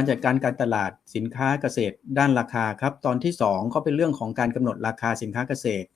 การจัดการการตลาดสินค้าเกษตรด้านราคาครับ ตอนที่2ก็เป็นเรื่องของการกำหนดราคาสินค้าเกษตร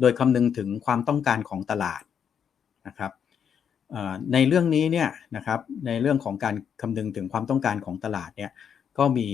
โดยคำนึงถึงความต้องการของตลาดนะครับในเรื่องนี้เนี่ยนะครับในเรื่องของการคำนึงถึงความต้องการของตลาดเนี่ยก็มี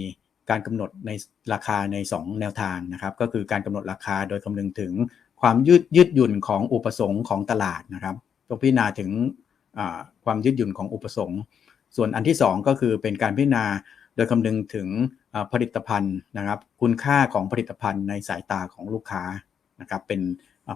การกำหนดในราคาใน 2 แนวทางนะครับ ก็คือการกำหนดราคาโดยคำนึงถึงความยืดยืดหยุ่นของอุปสงค์ของตลาดนะครับต้องพิจารณาถึงความยืดหยุ่นของอุปสงค์ ส่วนอันที่ 2 ก็คือเป็นการพิจารณา ดยคำนึงถึงผลิตภัณฑ์นะครับ คุณค่าของผลิตภัณฑ์ในสายตาของลูกค้านะครับ เป็น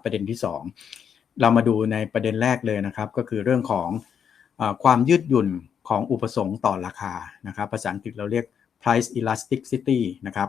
ประเด็นที่ 2 เรามาดูในประเด็นแรกเลยนะครับ ก็คือเรื่องของอความยืดหยุ่นของอุปสงค์ต่อราคานะครับ ภาษาอังกฤษเราเรียก price elasticity นะครับ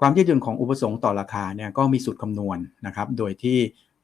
ความยืดหยุ่นของอุปสงค์ต่อราคาเนี่ยก็มีสูตรคำนวณนนะครับ โดยที่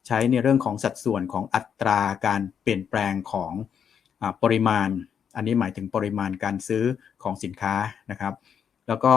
ใช้ในเรื่องของสัดส่วนของอัตราการเปลี่ยนแปลงของอปริมาณ อันนี้หมายถึงปริมาณการซื้อของสินค้านะครับ แล้วก็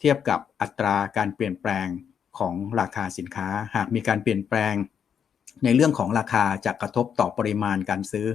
เทียบกับอัตราการเปลี่ยนแปลงของราคาสินค้า หากมีการเปลี่ยนแปลง ในเรื่องของราคาจะกระทบต่อปริมาณการซื้อ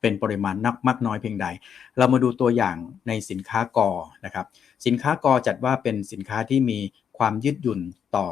เป็นปริมาณนักมากน้อยเพียงใด เรามาดูตัวอย่างในสินค้ากอนะครับ สินค้ากอจัดว่าเป็นสินค้าที่มีความยืดหยุ่นต่อ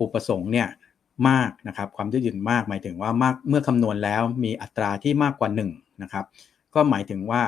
อุปสงค์เนี่ยมากนะครับ ความยืดหยุ่นมากหมายถึงว่ามากเมื่อคำนวณแล้วมีอัตราที่มากกว่า1นะครับ ก็หมายถึงว่า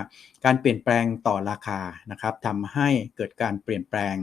การเปลี่ยนแปลงต่อราคานะครับทำให้เกิดการเปลี่ยนแปลง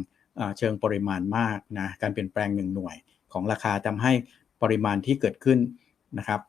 เชิงปริมาณมากนะการเปลี่ยนแปลง1หน่วย ของราคาทำให้ปริมาณที่เกิดขึ้นนะครับ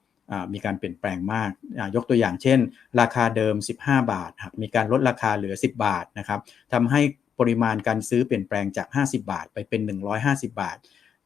มีการเปลี่ยนแปลงมาก ยกตัวอย่างเช่น ราคาเดิม 15 บาทหากมีการลดราคาเหลือ 10 บาทนะครับทำให้ปริมาณการซื้อเปลี่ยนแปลงจาก 50 บาท ไปเป็น 150 บาท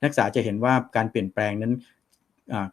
นักศึกษาจะเห็นว่าการเปลี่ยนแปลงนั้น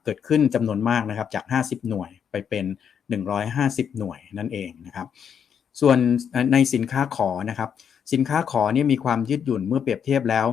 เกิดขึ้นจำนวนมากนะครับจาก 50 หน่วยไปเป็น150 หน่วยนั่นเองนะครับ ส่วนในสินค้าขอนะครับ สินค้าขอเนี่ยมีความยืดหยุ่นเมื่อเปรียบเทียบแล้ว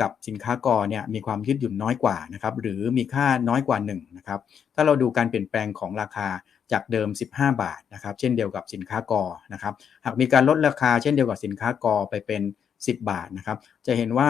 กับสินค้ากอเนี่ยมีความยืดหยุ่นน้อยกว่านะครับหรือมีค่าน้อยกว่า1นะครับถ้าเราดูการเปลี่ยนแปลงของราคาจากเดิม 15 บาทนะครับเช่นเดียวกับสินค้ากอนะครับหากมีการลดราคาเช่นเดียวกับสินค้ากอไปเป็น 10 บาทนะครับจะเห็นว่า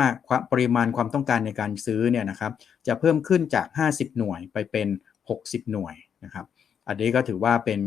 ปริมาณความต้องการในการซื้อเนี่ยนะครับจะเพิ่มขึ้นจาก 50 หน่วยไปเป็น 60 หน่วยนะครับ อันนี้ก็ถือว่าเป็น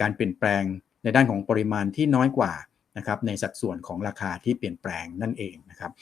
การเปลี่ยนแปลงในด้านของปริมาณที่น้อยกว่านะครับในสัดส่วนของราคาที่เปลี่ยนแปลงนั่นเองนะครับ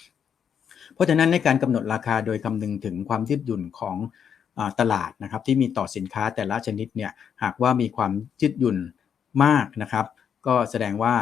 เพราะฉะนั้นในการกำหนดราคาโดยคำนึงถึงความยืดหยุ่นของตลาดนะครับที่มีต่อสินค้าแต่ละชนิดเนี่ยหากว่ามีความยืดหยุ่นมากนะครับ ก็แสดงว่า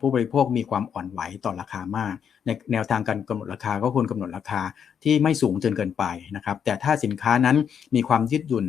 ผู้บริโภคมีความอ่อนไหวต่อราคามาก ในแนวทางการกำหนดราคาก็ควรกำหนดราคาที่ไม่สูงจนเกินไปนะครับ แต่ถ้าสินค้านั้นมีความยืดหยุ่น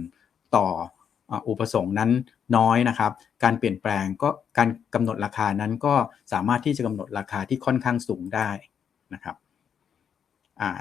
ต่อ อุปสงค์นั้นน้อยนะครับ การเปลี่ยนแปลงก็การกำหนดราคานั้นก็สามารถที่จะกำหนดราคาที่ค่อนข้างสูงได้นะครับ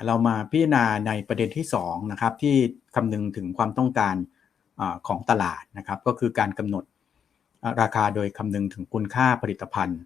เรามาพิจารณาในประเด็นที่2นะครับที่คำนึงถึงความต้องการอของตลาดนะครับ ก็คือการกำหนดราคาโดยคำนึงถึงคุณค่าผลิตภัณฑ์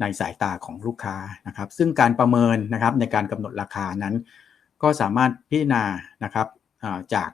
ในสายตาของลูกค้านะครับ ซึ่งการประเมินนะครับในการกำหนดราคานั้น ก็สามารถพิจารณานะครับจาก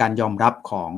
การยอมรับของ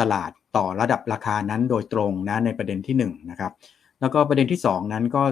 ตลาดต่อระดับราคานั้นโดยตรงนะในประเด็นที่1นนะครับแล้วก็ประเด็นที่ 2 นั้นก็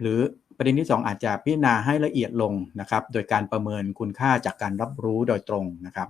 หรือประเด็นที่ 2 อาจจะพิจารณาให้ละเอียดลงนะครับโดยการประเมินคุณค่าจากการรับรู้โดยตรงนะครับ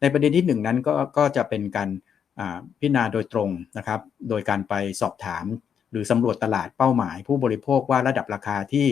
ในประเด็นที่ 1 นั้นก็ก็จะเป็นการพิจารณาโดยตรงนะครับ โดยการไปสอบถาม หรือสำรวจตลาดเป้าหมาย ผู้บริโภคว่าระดับราคาที่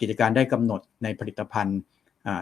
กิจการได้กำหนดในผลิตภัณฑ์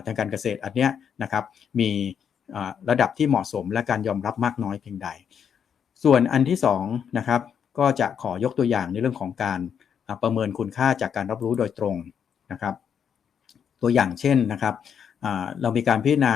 ทางการเกษตรอันเนี้ยนะครับมี ระดับที่เหมาะสมและการยอมรับมากน้อยเพียงใด ส่วนอันที่2นะครับก็จะขอยกตัวอย่างในเรื่องของการประเมินคุณค่าจากการรับรู้โดยตรงนะครับ ตัวอย่างเช่นนะครับเรามีการพิจารณา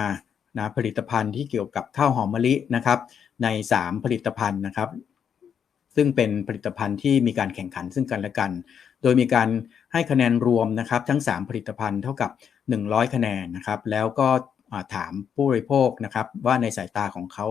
นะผลิตภัณฑ์ที่เกี่ยวกับข้าวหอมมะลินะครับ ใน 3 ผลิตภัณฑ์นะครับ ซึ่งเป็นผลิตภัณฑ์ที่มีการแข่งขันซึ่งกันและกัน โดยมีการให้คะแนนรวมนะครับ ทั้ง 3 ผลิตภัณฑ์เท่ากับ 100 คะแนนนะครับ แล้วก็ ถามผู้บริโภคนะครับว่าในสายตาของเขา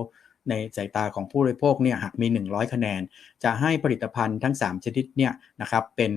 ในสายตาของผู้บริโภคเนี่ยหากมี 100 คะแนน จะให้ผลิตภัณฑ์ทั้ง 3 ชนิดเนี่ยนะครับเป็น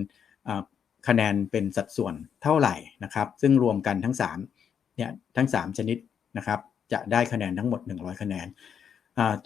คะแนนเป็นสัดส่วนเท่าไหร่นะครับ ซึ่งรวมกันทั้ง3เนี่ยทั้ง 3 ชนิดนะครับ จะได้คะแนนทั้งหมด 100 คะแนน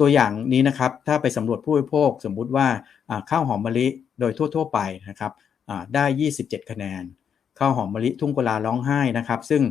ตัวอย่างนี้นะครับถ้าไปสำรวจผู้บริโภคสมมุติว่าข้าวหอมมะลิโดยทั่ว ๆ ไปนะครับได้ 27 คะแนน ข้าวหอมมะลิทุ่งกุลาร้องไห้นะครับ ซึ่ง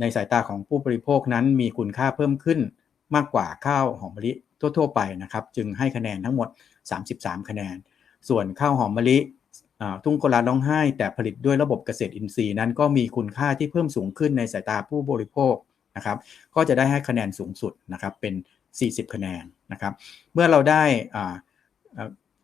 ในสายตาของผู้บริโภคนั้นมีคุณค่าเพิ่มขึ้นมากกว่าข้าวหอมมะลิทั่ว ๆ ไปนะครับ จึงให้คะแนนทั้งหมด 33 คะแนน ส่วนข้าวหอมมะลิทุ่งกุลาร้องไห้ แต่ผลิตด้วยระบบเกษตรอินทรีย์นั้นก็มีคุณค่าที่เพิ่มสูงขึ้นในสายตาผู้บริโภคนะครับ ก็จะได้ให้คะแนนสูงสุดนะครับเป็น 40 คะแนนนะครับ เมื่อเราได้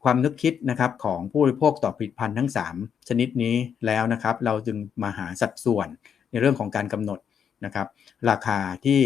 ความนึกคิดนะครับของผู้บริโภคต่อผลิตภัณฑ์ทั้ง 3 ชนิดนี้แล้วนะครับ เราจึงมาหาสัดส่วน ในเรื่องของการกำหนดนะครับ ราคาที่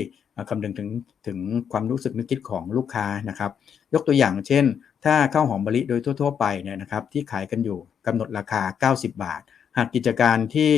คำนึงถึงถึงความรู้สึกนึกคิดของลูกค้านะครับ ยกตัวอย่างเช่น ถ้าข้าวหอมมะลิโดยทั่ว ๆ ไปเนี่ยนะครับที่ขายกันอยู่กำหนดราคา 90 บาท หากกิจการที่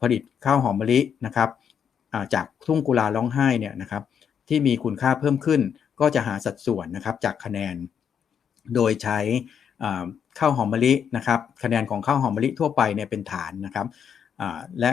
ผลิตข้าวหอมมะลินะครับจากทุ่งกุลาร้องไห้เนี่ยนะครับที่มีคุณค่าเพิ่มขึ้น ก็จะหาสัดส่วนนะครับจากคะแนน โดยใช้ข้าวหอมมะลินะครับ คะแนนของข้าวหอมมะลิทั่วไปเนี่ยเป็นฐานนะครับและ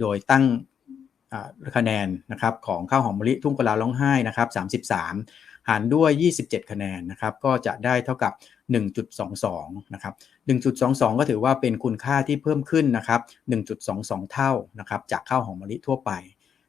โดยตั้งคะแนนนะครับของข้าวหอมมะลิทุ่งกุลาร้องไห้นะครับ33 หารด้วย 27 คะแนนนะครับก็จะได้เท่ากับ 1.22 นะครับ 1.22 ก็ถือว่าเป็นคุณค่าที่เพิ่มขึ้นนะครับ 1.22 เท่านะครับจากข้าวหอมมะลิทั่วไป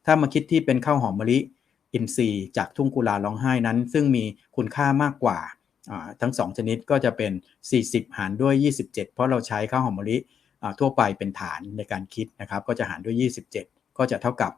ถ้ามาคิดที่เป็นข้าวหอมมะลิอินทรีย์จากทุ่งกุลาร้องไห้นั้น ซึ่งมีคุณค่ามากกว่าทั้ง 2 ชนิดก็จะเป็น 40 หารด้วย 27 เพราะเราใช้ข้าวหอมมะลิ ทั่วไปเป็นฐานในการคิดนะครับก็จะหารด้วย 27 ก็จะเท่ากับ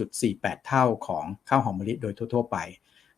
1.48 เท่าของข้าวหอมมะลิโดยทั่ว ๆ ไป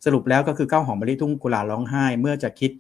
สรุปแล้วก็คือข้าวหอมมะลิทุ่งกุลาร้องไห้เมื่อจะคิด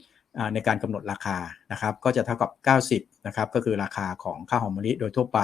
ในการกำหนดราคานะครับก็จะเท่ากับ 90นะครับก็คือราคาของข้าวหอมมะลิโดยทั่วไป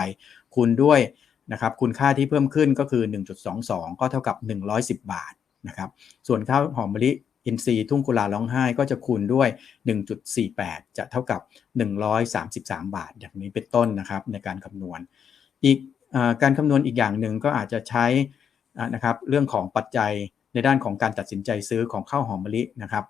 คูณด้วยนะครับคุณค่าที่เพิ่มขึ้นก็คือ 1.22 ก็เท่ากับ 110 บาทนะครับส่วนข้าวหอมมะลิ อินซีทุ่งกุลาร้องไห้ก็จะคูณด้วย 1.48 จะเท่ากับ 133 บาท อย่างนี้เป็นต้นนะครับในการคำนวณ อีกอการคำนวณอีกอย่างหนึ่งก็อาจจะใช้นะครับเรื่องของปัจจัยในด้านของการตัดสินใจซื้อของข้าวหอมมะลินะครับ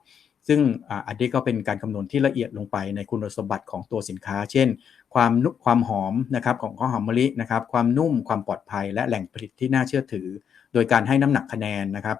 ซึ่งอันนี้ก็เป็นการคำนวณที่ละเอียดลงไปในคุณสมบัติของตัวสินค้า เช่น ความนุ่มความหอมนะครับของข้าวหอมมะลินะครับ ความนุ่มความปลอดภัย และแหล่งผลิตที่น่าเชื่อถือ โดยการให้น้ำหนักคะแนนนะครับ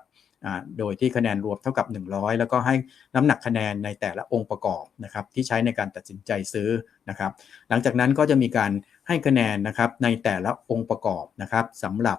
โดยที่คะแนนรวมเท่ากับ 100 แล้วก็ให้น้ำหนักคะแนนในแต่ละองค์ประกอบนะครับที่ใช้ในการตัดสินใจซื้อนะครับ หลังจากนั้นก็จะมีการให้คะแนนนะครับในแต่ละองค์ประกอบนะครับสำหรับ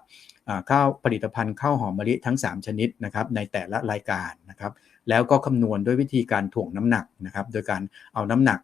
ข้าวผลิตภัณฑ์ข้าวหอมมะลิทั้ง 3 ชนิดนะครับในแต่ละรายการนะครับ แล้วก็คำนวณด้วยวิธีการถ่วงน้ำหนักนะครับ โดยการเอาน้ำหนัก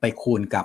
ไปคูณกับ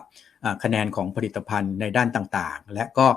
คะแนนของผลิตภัณฑ์ในด้านต่างๆ และก็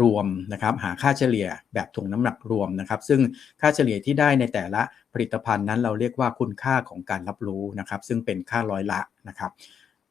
รวมนะครับหาค่าเฉลี่ยแบบถ่วงน้ำหนักรวมนะครับ ซึ่งค่าเฉลี่ยที่ได้ในแต่ละผลิตภัณฑ์นั้นเราเรียกว่าคุณค่าของการรับรู้นะครับ ซึ่งเป็นค่าร้อยละนะครับ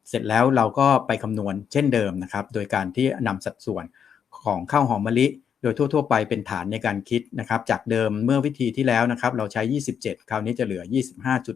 เสร็จแล้วเราก็ไปคำนวณเช่นเดิมนะครับ โดยการที่นำสัดส่วนของข้าวหอมมะลิโดยทั่ว ๆ ไปเป็นฐานในการคิดนะครับ จากเดิมเมื่อวิธีที่แล้วนะครับ เราใช้ 27 คราวนี้จะเหลือ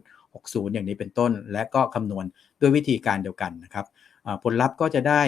25.60 อย่างนี้เป็นต้น และก็คำนวณด้วยวิธีการเดียวกันนะครับผลลัพธ์ก็จะได้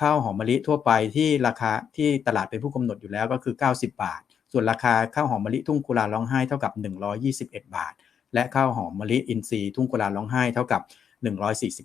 ข้าวหอมมะลิทั่วไปที่ราคาที่ตลาดเป็นผู้กำหนดอยู่แล้วก็คือ 90 บาท ส่วนราคาข้าวหอมมะลิทุ่งกุลาร้องไห้เท่ากับ 121 บาท และข้าวหอมมะลิอินทรีย์ทุ่งกุลาร้องไห้เท่ากับ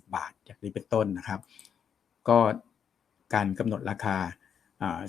140 บาทอย่างนี้เป็นต้นนะครับ ก็การกำหนดราคา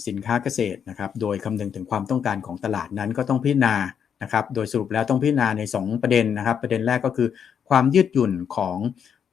สินค้าเกษตรนะครับโดยคำนึงถึงความต้องการของตลาดนั้นก็ต้องพิจารณานะครับโดยสรุปแล้วต้องพิจารณาใน 2 ประเด็นนะครับ ประเด็นแรกก็คือ ความยืดหยุ่นของ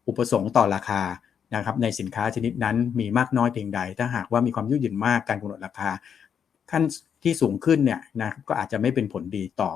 อุปสงค์ต่อราคา นะครับในสินค้าชนิดนั้นมีมากน้อยเพียงใด ถ้าหากว่ามีความยืดหยุ่นมากการกำหนดราคา ขั้นที่สูงขึ้นเนี่ยนะก็อาจจะไม่เป็นผลดีต่อ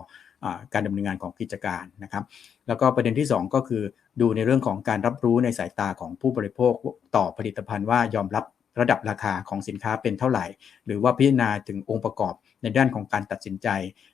อการดำเนินงานของกิจการนะครับ แล้วก็ประเด็นที่ 2 ก็คือดูในเรื่องของการรับรู้ในสายตาของผู้บริโภคต่อผลิตภัณฑ์ว่ายอมรับระดับราคาของสินค้าเป็นเท่าไหร่ หรือว่าพิจารณาถึงองค์ประกอบในด้านของการตัดสินใจ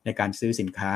ในการซื้อสินค้า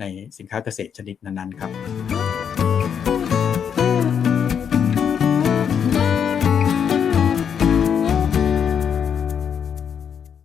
ในสินค้าเกษตรชนิดนั้นๆครับ